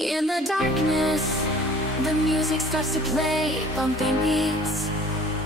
In the darkness, the music starts to play Bumping beats,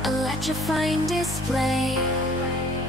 electrifying display.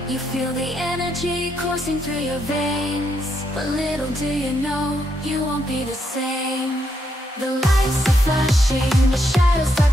You feel the energy coursing through your veins But little do you know, you won't be the same. The lights are flashing, the shadows start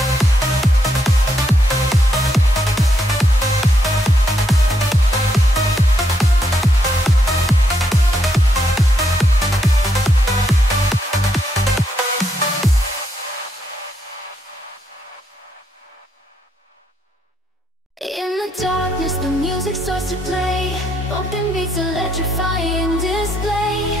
music starts to play. Bumping beats, electrifying display.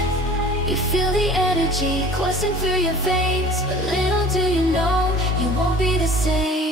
You feel the energy coursing through your veins, but little do you know, you won't be the same.